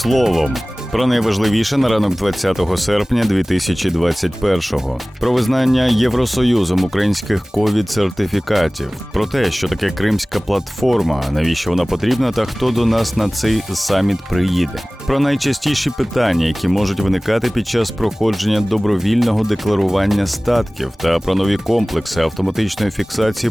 словом. Про найважливіше на ранок 20 серпня 2021-го. про визнання Євросоюзом українських ковід-сертифікатів, про те, що таке кримська платформа, навіщо вона потрібна, та хто до нас на цей саміт приїде. Про найчастіші питання, які можуть виникати під час проходження добровільного декларування статків, та про нові комплекси автоматичної фіксації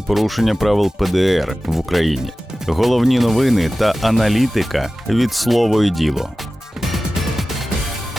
порушення правил ПДР в Україні. Головні новини та аналітика від слово і діло.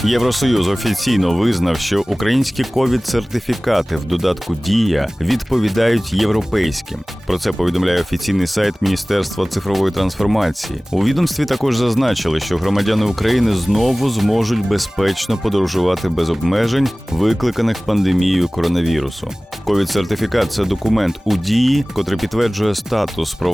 Євросоюз офіційно визнав, що українські ковід-сертифікати в додатку Дія відповідають європейським. Про це повідомляє офіційний сайт Міністерства цифрової трансформації. У відомстві також зазначили, що громадяни України знову зможуть безпечно подорожувати без обмежень, викликаних пандемією коронавірусу. Ковід-сертифікат це документ у дії, котрий підтверджує статус про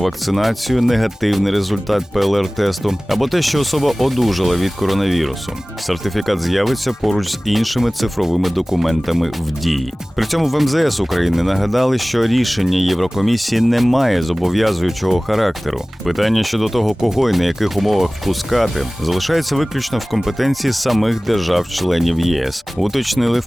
вакцинацію, негативний результат ПЛР-тесту або те, що особа одужала від коронавірусу. Сертифікат з'явиться поруч з іншими цифровими документами в дії. При цьому в МЗС України нагадали, що рішення Єврокомісії не має зобов'язуючого характеру. Питання щодо того, кого і на яких умовах впускати, залишається виключно в компетенції самих держав-членів ЄС, уточнили в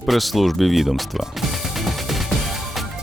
прес-службі відомства.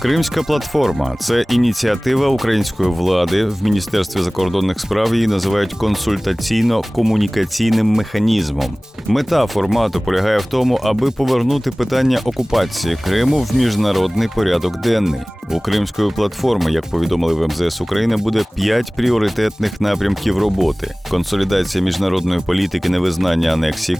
Кримська платформа це ініціатива української влади в міністерстві закордонних справ. Її називають консультаційно-комунікаційним механізмом. Мета формату полягає в тому, аби повернути питання окупації Криму в міжнародний порядок денний. У Кримської платформи, як повідомили в МЗС України, буде п'ять пріоритетних напрямків роботи: консолідація міжнародної політики, невизнання анексії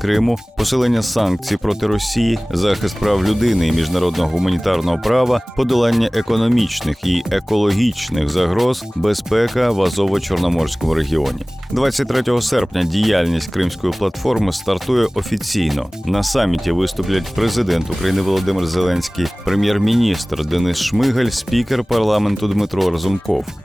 Криму, посилення санкцій проти Росії, захист прав людини і міжнародного гуманітарного права, подолання економічних і екологічних загроз, безпека в Азово-Чорноморському регіоні. 23 серпня діяльність Кримської платформи стартує офіційно. На саміті виступлять президент України Володимир Зеленський, прем'єр-міністр Денис Шмигаль спікер парламенту Дмитро Разумков,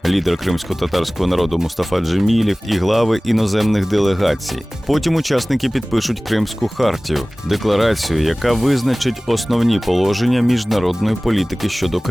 лідер кримсько-татарського народу Мустафа Джемілів і глави іноземних делегацій. Потім учасники підпишуть Кримську хартію, декларацію, яка визначить основні положення міжнародної політики щодо Криму.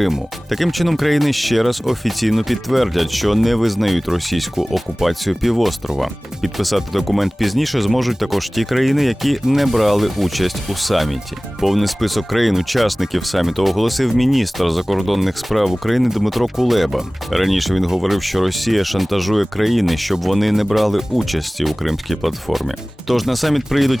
Таким чином країни ще раз офіційно підтвердять, що не визнають російську окупацію півострова. Підписати документ пізніше зможуть також ті країни, які не брали участь у саміті. Повний список країн-учасників саміту оголосив міністр закордонних справ України Дмитро Кулеба. Раніше він говорив, що Росія шантажує країни, щоб вони не брали участі у кримській платформі. Тож на саміт приїдуть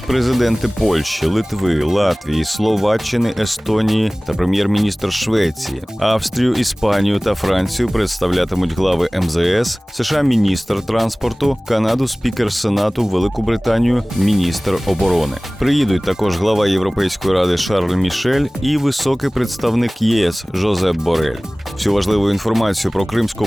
президенти Польщі, Литви, Латвії, Словаччини, Естонії та прем'єр-міністр Швеції. Австрію, Іспанію та Францію представлятимуть глави МЗС, США, міністр транспорту, Канаду, спікер Сенату, Велику Британію, міністр оборони. Приїдуть також глава Європейської ради Шарль Мішель і високий представник ЄС Жозеп Борель. Всю важливу інформацію про кримську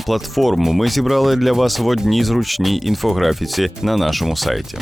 платформу ми зібрали для вас в одній зручній інфографіці на нашому сайті.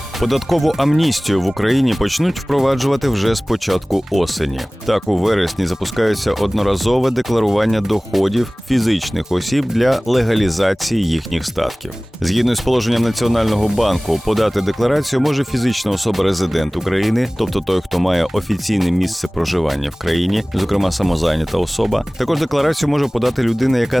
Податкову амністію в Україні почнуть впроваджувати вже з початку осені. Так у вересні запускається одноразове декларування доходів фізичних осіб для легалізації їхніх статків. Згідно з положенням Національного банку, подати декларацію може фізична особа резидент України, тобто той, хто має офіційне місце проживання в країні, зокрема самозайнята особа. Також декларацію може подати людина, яка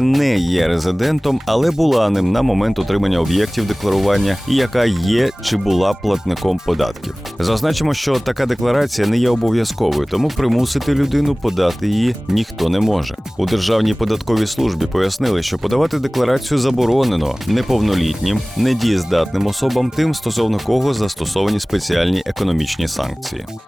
не є резидентом, але була ним на момент отримання об'єктів декларування, і яка є чи була платником податків. Зазначимо, що така декларація не є обов'язковою, тому примусити людину подати її ніхто не може. У державній податковій службі пояснили, що подавати декларацію заборонено неповнолітнім, недієздатним особам, тим стосовно кого застосовані спеціальні економічні санкції.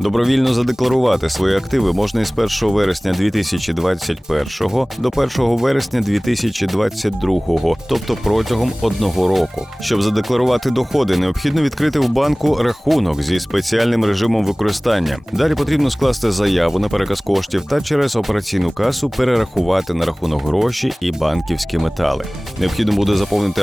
Добровільно задекларувати свої активи можна із 1 вересня 2021 до 1 вересня 2022, тобто протягом одного року. Щоб задекларувати доходи, необхідно відкрити в банку рахунок зі спеціальним режимом використання. Далі потрібно скласти заяву на переказ коштів та через операційну касу перерахувати на рахунок гроші і банківські метали. Необхідно буде заповнити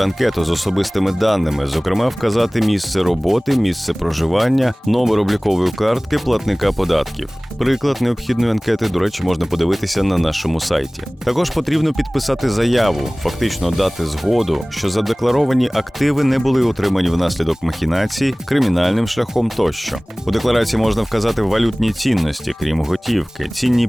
анкету з особистими даними, зокрема, вказати місце роботи, місце проживання, номер облікової картки платника податків. Приклад необхідної анкети, до речі, можна подивитися на нашому сайті. Також потрібно підписати заяву, фактично дати згоду, що задекларовані активи не були отримані внаслідок махінацій, кримінальним шляхом тощо. Тощо. У декларації можна вказати валютні цінності, крім готівки, цінні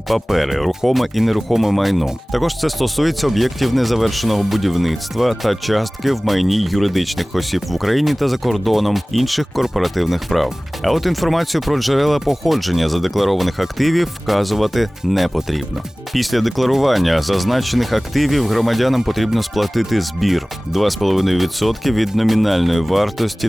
папери, рухоме і нерухоме майно. Також це стосується об'єктів незавершеного будівництва та частки в майні юридичних осіб в Україні та за кордоном інших корпоративних прав. А от інформацію про джерела походження задекларованих активів вказувати не потрібно. Після декларування зазначених активів громадянам потрібно сплатити збір. 2,5% від номінальної вартості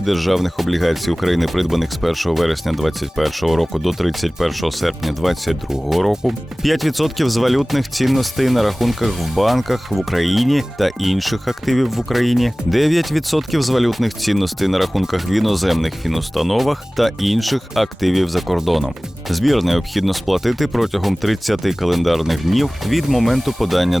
державних облігацій України, придбаних з 1 вересня 2021 року до 31 серпня 2022 року, 5% з валютних цінностей на рахунках в банках в Україні та інших активів в Україні, 9% з валютних цінностей на рахунках в іноземних фінустановах та інших активів за кордоном. Збір необхідно сплатити протягом 30 календарних днів від моменту подання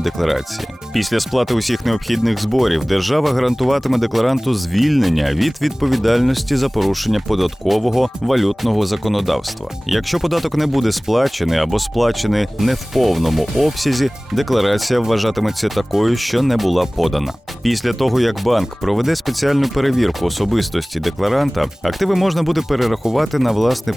декларації. Після сплати усіх необхідних зборів держава гарантуватиме декларанту звільнення від відповідальності за порушення податкового валютного законодавства. Якщо податок не буде сплачений або сплачений не в повному обсязі, декларація вважатиметься такою, що не була подана. Після того, як банк проведе спеціальну перевірку особистості декларанта, активи можна буде перерахувати на власний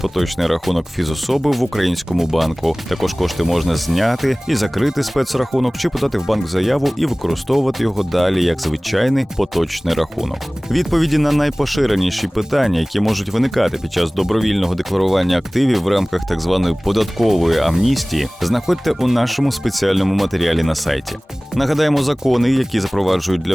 поточний рахунок фізособи в українському банку. Також кошти можна зняти і закрити спецрахунок, чи подати в банк заяву і використовувати його далі як звичайний поточний рахунок. Відповіді на найпоширеніші питання, які можуть виникати під час добровільного декларування активів в рамках так званої податкової амністії, знаходьте у нашому спеціальному матеріалі на сайті. Нагадаємо, закони, які запроваджують для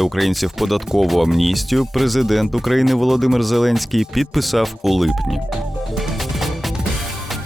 українців податкову амністію, президент України Володимир Зеленський підписав у липні.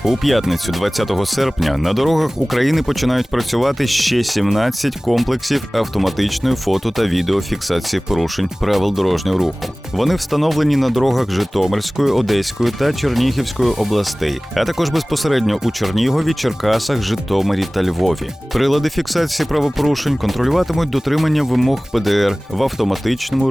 У п'ятницю, 20 серпня, на дорогах України починають працювати ще 17 комплексів автоматичної фото та відеофіксації порушень правил дорожнього руху. Вони встановлені на дорогах Житомирської, Одеської та Чернігівської областей, а також безпосередньо у Чернігові, Черкасах, Житомирі та Львові. Прилади фіксації правопорушень контролюватимуть дотримання вимог ПДР в автоматичному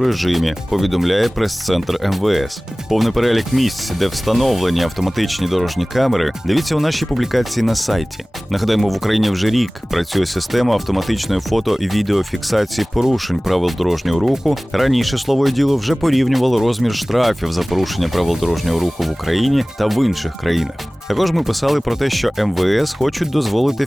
режимі. Повідомляє прес-центр МВС. Повний перелік місць, де встановлені автоматичні дорожні камери, дивіться у нашій публікації на сайті. Нагадаємо, в Україні вже рік працює система автоматичної фото і відеофіксації порушень правил дорожнього руху. Раніше слово діло вже порівнювало розмір штрафів за порушення правил дорожнього руху в Україні та в інших країнах. Також ми писали про те, що МВС хочуть дозволити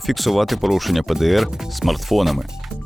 фіксувати порушення ПДР смартфонами.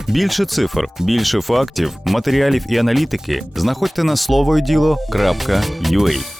Більше цифр, більше фактів, матеріалів і аналітики знаходьте на словоюділо.ua.